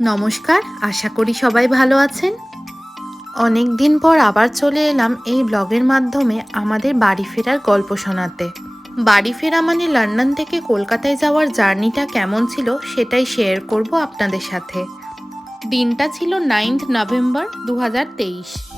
নমস্কার, আশা করি সবাই ভালো আছেন। অনেক দিন পর আবার চলে এলাম এই ব্লগের মাধ্যমে আমাদের বাড়ি ফেরার গল্প শোনাতে। বাড়ি ফেরা মানে লন্ডন থেকে কলকাতায় যাওয়ার জার্নিটা কেমন ছিল সেটাই শেয়ার করব আপনাদের সাথে। দিনটা ছিল নাইন্থ নভেম্বর দু হাজার তেইশ।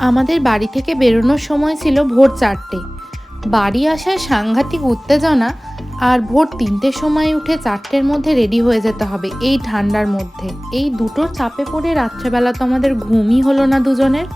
আমাদের বাড়ি থেকে বেরোনোর সময় ছিল ভোর চারটে। বাড়ি আসার সাংঘাতিক উত্তেজনা আর ভোর তিনটের সময় উঠে চারটের মধ্যে রেডি হয়ে যেতে হবে এই ঠান্ডার মধ্যে। এই দুটোর চাপে পড়ে রাত্রেবেলা তো আমাদের ঘুমই হলো না দুজনের।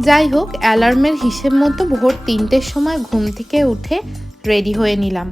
যাই হোক, অ্যালার্মের হিসেব মতো ভোর তিনটের সময় ঘুম থেকে উঠে রেডি হয়ে নিলাম।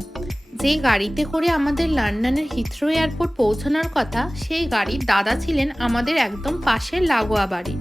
যে গাড়িতে করে আমাদের লন্ডনের হিথ্রো এয়ারপোর্ট পৌঁছানোর কথা, সেই গাড়ির দাদা ছিলেন আমাদের একদম পাশের লাগোয়া বাড়ি।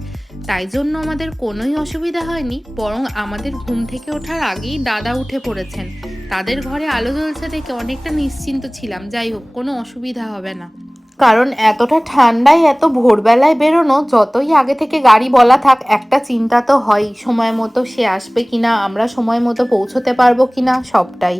তাই জন্য আমাদের কোনোই অসুবিধা হয়নি, বরং আমাদের ঘুম থেকে ওঠার আগেই দাদা উঠে পড়েছেন। তাদের ঘরে আলো জ্বলছে দেখে অনেকটা নিশ্চিন্ত ছিলাম, যাই হোক, কোনো অসুবিধা হবে না। কারণ এতটা ঠান্ডায়, এত ভোরবেলায় বেরোনো, যতই আগে থেকে গাড়ি বলা থাক, একটা চিন্তা তো হয় সময় মতো সে আসবে কিনা, আমরা সময় মতো পৌঁছতে পারব কিনা, সবটাই।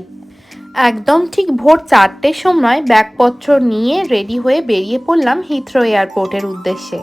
একদম ঠিক ভোর চারটের সময় ব্যাগপত্র নিয়ে রেডি হয়ে বেরিয়ে পড়লাম হিথ্রো এয়ারপোর্টের উদ্দেশ্যে।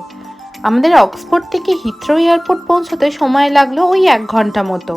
আমাদের অক্সফোর্ড থেকে হিথ্রো এয়ারপোর্ট পৌঁছতে সময় লাগল ওই এক ঘণ্টা মতো।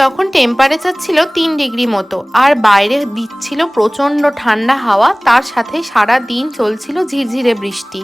তখন টেম্পারেচার ছিল তিন ডিগ্রি মতো, আর বাইরে দিচ্ছিল প্রচণ্ড ঠান্ডা হাওয়া, তার সাথে সারা দিন চলছিল ঝিরঝিরে বৃষ্টি।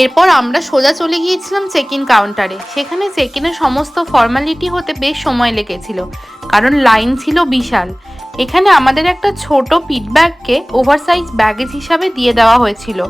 এরপর আমরা সোজা চলে গিয়েছিলাম চেক ইন কাউন্টারে সেখানে চেক ইনের সমস্ত ফর্মালিটি হতে বেশ সময় লেগেছিল, কারণ লাইন ছিল বিশাল। এখানে আমাদের একটা ছোট পিট ব্যাগকে ওভারসাইজ ব্যাগেজ হিসাবে দিয়ে দেওয়া হয়েছিল।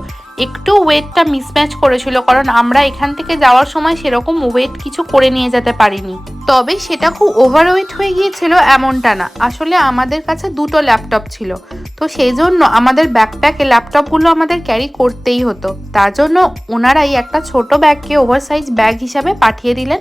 একটু ওয়েটটা মিসম্যাচ করেছিল, কারণ আমরা এখান থেকে যাওয়ার সময় সেরকম ওয়েট কিছু করে নিয়ে যেতে পারিনি। তবে সেটা খুব ওভার ওয়েট হয়ে গিয়েছিল এমনটা না। আসলে আমাদের কাছে দুটো ল্যাপটপ ছিল। তো সেই জন্য আমাদের ব্যাকপ্যাকে ল্যাপটপগুলো আমাদের ক্যারি করতেই হতো। তার জন্য ওনারাই একটা ছোট ব্যাগকে ওভারসাইজ ব্যাগ হিসাবে পাঠিয়ে দিলেন।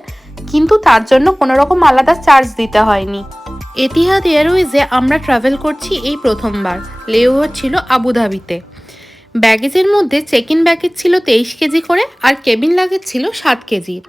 কিন্তু তার জন্য কোনো রকম আলাদা চার্জ দিতে হয়নি। এতিহাদ এয়ারওয়েজে আমরা ট্রাভেল করছি এই প্রথমবার। লেওভার ছিল আবুধাবিতে। ব্যাগেজের মধ্যে চেক ইন ব্যাগেজ ছিল তেইশ কেজি করে আর কেবিন লাগেজ ছিল সাত কেজি।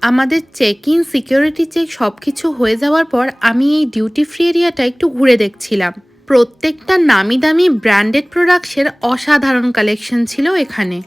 আমাদের চেক ইন সিকিউরিটি চেক সব কিছু হয়ে যাওয়ার পর আমি এই ডিউটি ফ্রি এরিয়াটা একটু ঘুরে দেখছিলাম। প্রত্যেকটা নামি দামি ব্র্যান্ডেড প্রোডাক্টসের অসাধারণ কালেকশন ছিল এখানে।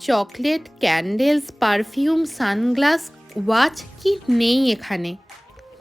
Chocolate candles perfume sunglass watch কি নেই এখানে।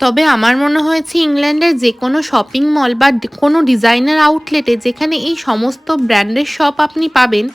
তবে আমার মনে হয়েছে ইংল্যান্ডের যে কোনো শপিং মল বা কোনো ডিজাইনার আউটলেটে যেখানে এই সমস্ত ব্র্যান্ডের শপ আপনি পাবেন,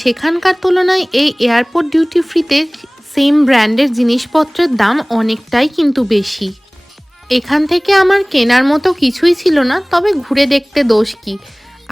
সেখানকার তুলনায় এই এয়ারপোর্ট ডিউটি ফ্রিতে সেম ব্র্যান্ডের জিনিসপত্রের দাম অনেকটাই কিন্তু বেশি। এখান থেকে আমার কেনার মতো কিছুই ছিল না, তবে ঘুরে দেখতে দোষ কি?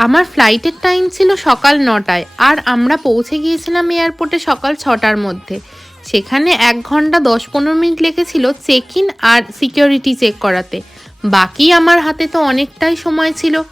আমার ফ্লাইটের টাইম ছিল সকাল নটায়, আর আমরা পৌঁছে গিয়েছিলাম এয়ারপোর্টে সকাল ছটার মধ্যে। সেখানে এক ঘণ্টা দশ পনেরো মিনিট লেগেছিল চেক ইন আর সিকিউরিটি চেক করাতে। বাকি আমার হাতে তো অনেকটাই সময় ছিল।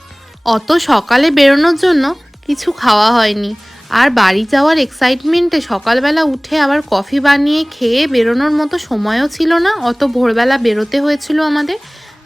অত সকালে বেরোনোর জন্য কিছু খাওয়া হয়নি। আর বাড়ি যাওয়ার এক্সাইটমেন্টে সকালবেলা উঠে আবার কফি বানিয়ে খেয়ে বেরোনোর মতো সময়ও ছিল না। অত ভোরবেলা বেরোতে হয়েছিল আমাদের।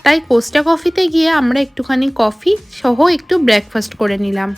তাই কোস্টা কফিতে গিয়ে আমরা একটুখানি কফি সহ একটু ব্রেকফাস্ট করে নিলাম।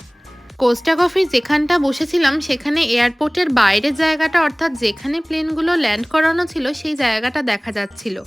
কোস্টা কফির যেখানটা বসেছিলাম, সেখানে এয়ারপোর্টের বাইরের জায়গাটা, অর্থাৎ যেখানে প্লেনগুলো ল্যান্ড করানো ছিল, সেই জায়গাটা দেখা যাচ্ছিল।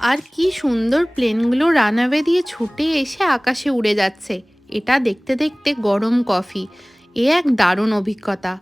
আর কি সুন্দর প্লেনগুলো রানওয়ে দিয়ে ছুটে এসে আকাশে উড়ে যাচ্ছে। এটা দেখতে দেখতে গরম কফি এ এক দারুণ অভিজ্ঞতা।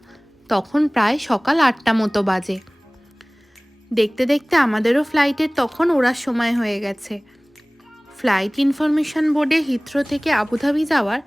তখন প্রায় সকাল আটটা মতো বাজে। দেখতে দেখতে আমাদেরও ফ্লাইটের তখন ওড়ার সময় হয়ে গেছে। ফ্লাইট ইনফরমেশন বোর্ডে হিথ্রো থেকে আবুধাবি যাওয়ার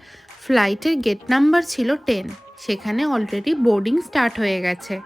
ফ্লাইটের গেট নাম্বার ছিল টেন। সেখানে অলরেডি বোর্ডিং স্টার্ট হয়ে গেছে।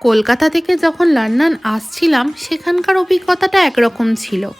কলকাতা থেকে যখন লন্ডন আসছিলাম, সেখানকার অভিজ্ঞতাটা একরকম ছিল।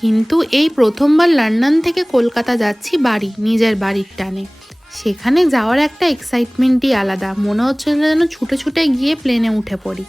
কিন্তু এই প্রথমবার লন্ডন থেকে কলকাতা যাচ্ছি বাড়ি, নিজের বাড়ির টানে। সেখানে যাওয়ার একটা এক্সাইটমেন্টই আলাদা। মনে হচ্ছে যেন ছুটে ছুটে গিয়ে প্লেনে উঠে পড়ি।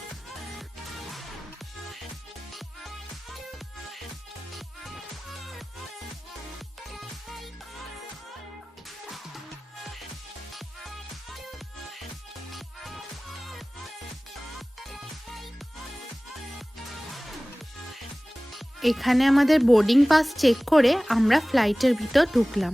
এখানে আমাদের বোর্ডিং পাস চেক করে আমরা ফ্লাইটের ভিতর ঢুকলাম।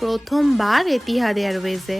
প্রথমবার এতিহাদ এয়ারওয়েজে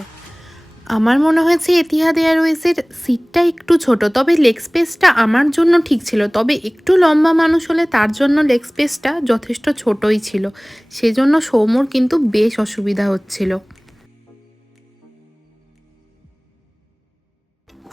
আমার মনে হয়েছে এতিহাদ এয়ারওয়েজের সিটটা একটু ছোট, তবে লেগ স্পেসটা আমার জন্য ঠিক ছিল। তবে একটু লম্বা মানুষ হলে তার জন্য লেগ স্পেসটা যথেষ্ট ছোটই ছিল। সেজন্য সৌমর কিন্তু বেশ অসুবিধা হচ্ছিল।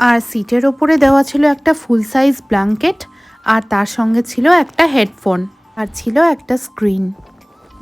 আর সিটের ওপরে দেওয়া ছিল একটা ফুল সাইজ ব্ল্যাঙ্কেট আর তার সঙ্গে ছিল একটা হেডফোন আর ছিল একটা স্ক্রিন।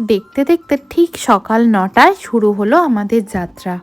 দেখতে দেখতে ঠিক সকাল নটায় শুরু হলো আমাদের যাত্রা।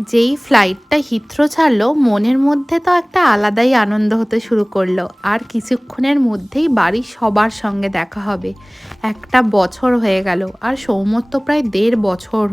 যেই ফ্লাইটটা হিথ্রো ছাড়লো, মনের মধ্যে তো একটা আলাদাই আনন্দ হতে শুরু করল। আর কিছুক্ষণের মধ্যেই বাড়ির সবার সঙ্গে দেখা হবে। একটা বছর হয়ে গেল আর সৌমর তো প্রায় দেড় বছর।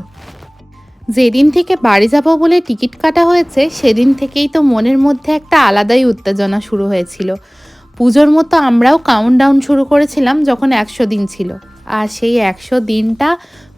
যেদিন থেকে বাড়ি যাব বলে টিকিট কাটা হয়েছে, সেদিন থেকেই তো মনের মধ্যে একটা আলাদাই উত্তেজনা শুরু হয়েছিল। পুজোর মতো আমরাও কাউন্ট ডাউন শুরু করেছিলাম যখন একশো দিন ছিল। আর সেই একশো দিনটা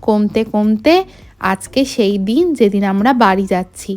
কমতে কমতে আজকে সেই দিন যেদিন আমরা বাড়ি যাচ্ছি।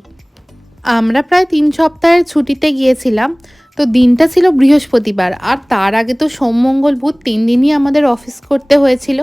আমরা প্রায় তিন সপ্তাহের ছুটিতে গিয়েছিলাম। তো দিনটা ছিল বৃহস্পতিবার। আর তার আগে তো সোম, মঙ্গল, বুধ তিন দিনই আমাদের অফিস করতে হয়েছিল।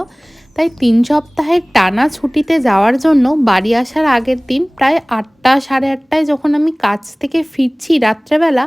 তাই তিন সপ্তাহের টানা ছুটিতে যাওয়ার জন্য বাড়ি আসার আগের দিন প্রায় আটটা সাড়ে আটটায় যখন আমি কাজ থেকে ফিরছি রাত্রেবেলা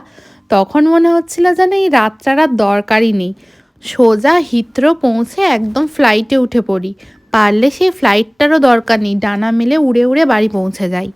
তখন মনে হচ্ছিল যেন এই রাতটার দরকারই নেই। সোজা হিত্রো পৌঁছে একদম ফ্লাইটে উঠে পড়ি। পারলে সেই ফ্লাইটটারও দরকার নেই, ডানা মেলে উড়ে উড়ে বাড়ি পৌঁছে যাই।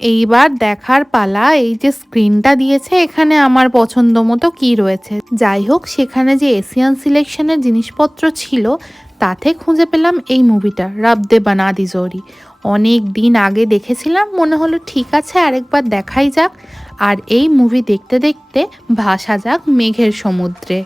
এইবার দেখার পালা, এই যে স্ক্রিনটা দিয়েছে, এখানে আমার পছন্দ মতো কী রয়েছে? যাই হোক, সেখানে যে এশিয়ান সিলেকশনের জিনিসপত্র ছিল, তাতে খুঁজে পেলাম এই মুভিটা রাবদে বানাদি জোরি। অনেক দিন আগে দেখেছিলাম, মনে হলো ঠিক আছে, আরেকবার দেখাই যাক। আর এই মুভি দেখতে দেখতে ভাসা যাক মেঘের সমুদ্রে।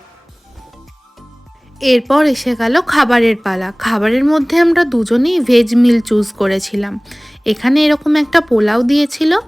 এরপর এসে গেল খাবারের পালা। খাবারের মধ্যে আমরা দুজনেই ভেজ মিল চুজ করেছিলাম। এখানে এরকম একটা পোলাও দিয়েছিল,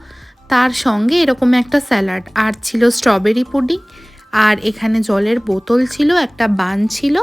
তার সঙ্গে এরকম একটা স্যালাড আর ছিল স্ট্রবেরি পুডিং আর এখানে জলের বোতল ছিল, একটা বান ছিল,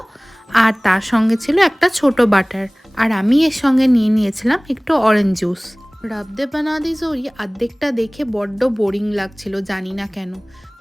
আর তার সঙ্গে ছিল একটা ছোট বাটার আর আমি এর সঙ্গে নিয়ে নিয়েছিলাম একটু অরেঞ্জ জুস রবদে বানাদি জরি অর্ধেকটা দেখে বড্ড বোরিং লাগছিল, জানি না কেন।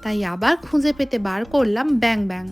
তাই আবার খুঁজে পেতে বার করলাম ব্যাং ব্যাং।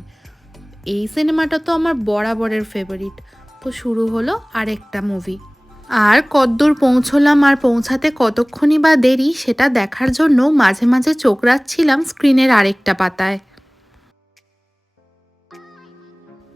এই সিনেমাটা তো আমার বরাবরের ফেভারিট তো শুরু হলো আরেকটা মুভি আর কদ্দূর পৌঁছলাম আর পৌঁছাতে কতক্ষণই বা দেরি সেটা দেখার জন্য মাঝে মাঝে চোখ রাখছিলাম স্ক্রিনের আরেকটা পাতায়।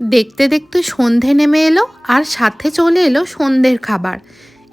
দেখতে দেখতে সন্ধে নেমে এলো আর সাথে চলে এলো সন্ধ্যের খাবার।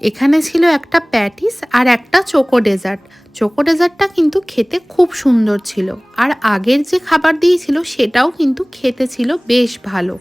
এখানে ছিল একটা প্যাটিস আর একটা চোকো ডেজার্ট। চোকো ডেজার্টটা কিন্তু খেতে খুব সুন্দর ছিল। আর আগের যে খাবার দিয়েছিল সেটাও কিন্তু খেতে ছিল বেশ ভালো।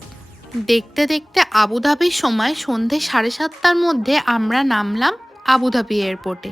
দেখতে দেখতে আবুধাবির সময় সন্ধে সাড়ে সাতটার মধ্যে আমরা নামলাম আবুধাবি এয়ারপোর্টে।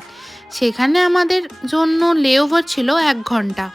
সেখানে আমাদের জন্য লেওভার ছিল এক ঘণ্টা।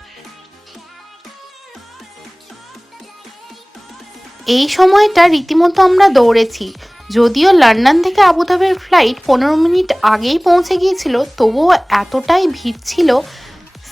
এই সময়টা রীতিমতো আমরা দৌড়েছি। যদিও লন্ডন থেকে আবুধাবির ফ্লাইট পনেরো মিনিট আগেই পৌঁছে গিয়েছিল, তবুও এতটাই ভিড় ছিল,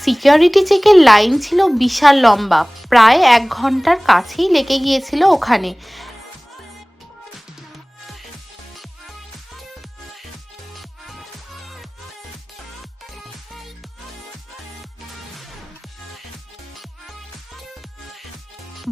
সিকিউরিটি চেকের লাইন ছিল বিশাল লম্বা, প্রায় এক ঘণ্টার কাছেই লেগে গিয়েছিল ওখানে।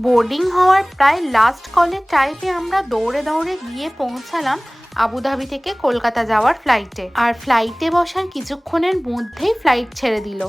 বোর্ডিং হওয়ার প্রায় লাস্ট কলের টাইপে আমরা দৌড়ে দৌড়ে গিয়ে পৌঁছালাম আবুধাবি থেকে কলকাতা যাওয়ার ফ্লাইটে আর ফ্লাইটে বসার কিছুক্ষণের মধ্যেই ফ্লাইট ছেড়ে দিল।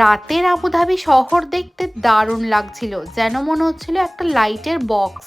রাতের আবুধাবি শহর দেখতে দারুণ লাগছিল, যেন মনে হচ্ছিল একটা লাইটের বক্স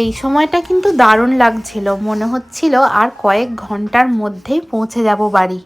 এই সময়টা কিন্তু দারুণ লাগছিল, মনে হচ্ছিল আর কয়েক ঘণ্টার মধ্যেই পৌঁছে যাব বাড়ি।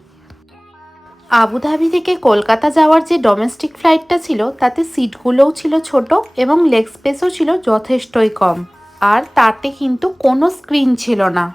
আবুধাবি থেকে কলকাতা যাওয়ার যে ডোমেস্টিক ফ্লাইটটা ছিল, তাতে সিটগুলোও ছিল ছোট এবং লেগ স্পেসও ছিল যথেষ্টই কম। আর তাতে কিন্তু কোনো স্ক্রিন ছিল না।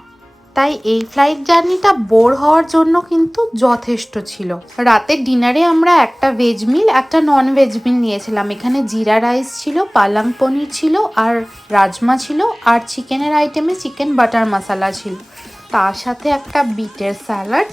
তাই এই ফ্লাইট জার্নিটা বোর হওয়ার জন্য কিন্তু যথেষ্ট ছিল। রাতের ডিনারে আমরা একটা ভেজ মিল একটা নন ভেজ মিল নিয়েছিলাম। এখানে জিরা রাইস ছিল, পালাং পনির ছিল, আর রাজমা ছিল, আর চিকেনের আইটেমে চিকেন বাটার মশলা ছিল। তার সাথে একটা বিটের স্যালাড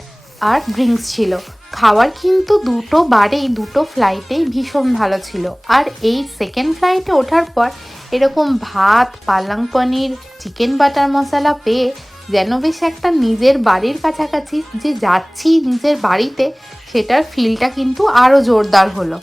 আর ড্রিঙ্কস ছিল। খাওয়ার কিন্তু দুটো বারেই, দুটো ফ্লাইটেই ভীষণ ভালো ছিল। আর এই সেকেন্ড ফ্লাইটে ওঠার পর এরকম ভাত, পালাং পনির চিকেন বাটার মশলা পেয়ে যেন বেশ একটা নিজের বাড়ির কাছাকাছি যে যাচ্ছি নিজের বাড়িতে, সেটার ফিলটা কিন্তু আরও জোরদার হলো।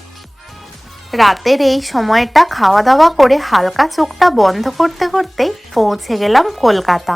রাতের এই সময়টা খাওয়া দাওয়া করে হালকা চোখটা বন্ধ করতে করতেই পৌঁছে গেলাম কলকাতা।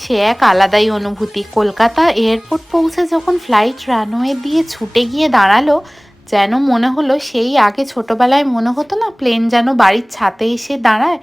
সে এক আলাদাই অনুভূতি। কলকাতা এয়ারপোর্ট পৌঁছে যখন ফ্লাইট রানওয়ে দিয়ে ছুটে গিয়ে দাঁড়াল, যেন মনে হলো সেই আগে ছোটবেলায় মনে হতো না প্লেন যেন বাড়ির ছাতে এসে দাঁড়ায়।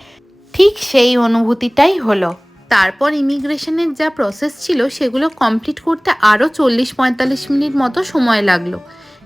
ঠিক সেই অনুভূতিটাই হলো। তারপর ইমিগ্রেশনের যা প্রসেস ছিল, সেগুলো কমপ্লিট করতে আরও চল্লিশ পঁয়তাল্লিশ মিনিট মতো সময় লাগল।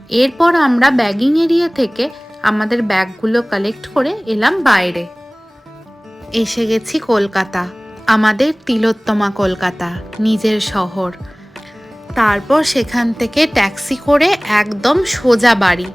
এরপর আমরা ব্যাগিং এরিয়া থেকে আমাদের ব্যাগগুলো কালেক্ট করে এলাম বাইরে। এসে গেছি কলকাতা। আমাদের তিলোত্তমা কলকাতা, নিজের শহর। তারপর সেখান থেকে ট্যাক্সি করে একদম সোজা বাড়ি।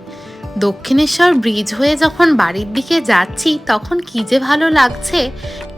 দক্ষিণেশ্বর ব্রিজ হয়ে যখন বাড়ির দিকে যাচ্ছি, তখন কী যে ভালো লাগছে।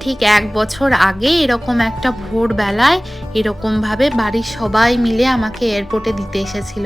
ঠিক এক বছর আগে এরকম একটা ভোরবেলায় এরকমভাবে বাড়ির সবাই মিলে আমাকে এয়ারপোর্টে দিতে এসেছিল।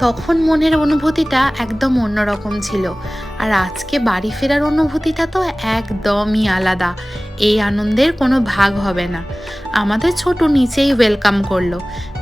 তখন মনের অনুভূতিটা একদম অন্যরকম ছিল। আর আজকে বাড়ি ফেরার অনুভূতিটা তো একদমই আলাদা। এই আনন্দের কোনো ভাগ হবে না। আমাদের ছোট নিচেই ওয়েলকাম করল।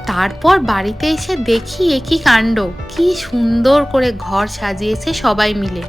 তারপর বাড়িতে এসে দেখি একই কাণ্ড। কি সুন্দর করে ঘর সাজিয়েছে সবাই মিলে।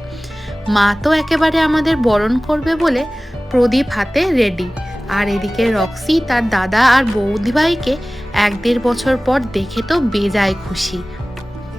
মা তো একেবারে আমাদের বরণ করবে বলে প্রদীপ হাতে রেডি আর এদিকে রক্সি তার দাদা আর বৌদিভাইকে এক দেড় বছর পর দেখে তো বেজায় খুশি।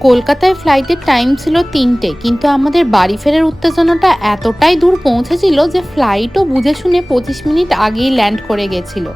কলকাতায় ফ্লাইটের টাইম ছিল তিনটে, কিন্তু আমাদের বাড়ি ফেরার উত্তেজনাটা এতটাই দূর পৌঁছেছিল যে ফ্লাইটও বুঝে শুনে পঁচিশ মিনিট আগেই ল্যান্ড করে গেছিল।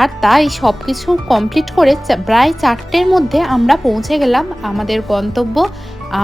আর তাই সব কিছু কমপ্লিট করে প্রায় চারটের মধ্যে আমরা পৌঁছে গেলাম আমাদের গন্তব্য,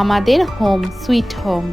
আমাদের হোম, সুইট হোম।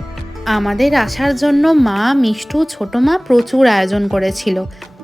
আমাদের আসার জন্য মা, মিষ্টু, ছোটো মা প্রচুর আয়োজন করেছিল।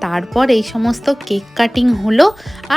তারপর এই সমস্ত কেক কাটিং হলো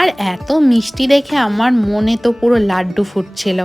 আর এত মিষ্টি দেখে আমার মনে তো পুরো লাড্ডু ফুটছিল।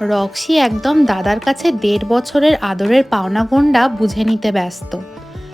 রক্সি একদম দাদার কাছে দেড় বছরের আদরের পাওনা গন্ডা বুঝে নিতে ব্যস্ত।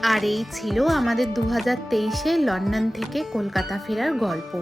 আর এই ছিল আমাদের দু হাজার তেইশে লন্ডন থেকে কলকাতা ফেরার গল্প।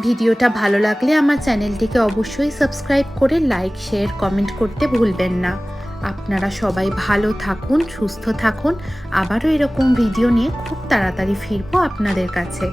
ভিডিওটা ভালো লাগলে আমার চ্যানেলটিকে অবশ্যই সাবস্ক্রাইব করে লাইক, শেয়ার, কমেন্ট করতে ভুলবেন না। আপনারা সবাই ভালো থাকুন, সুস্থ থাকুন। আবারও এরকম ভিডিও নিয়ে খুব তাড়াতাড়ি ফিরবো আপনাদের কাছে।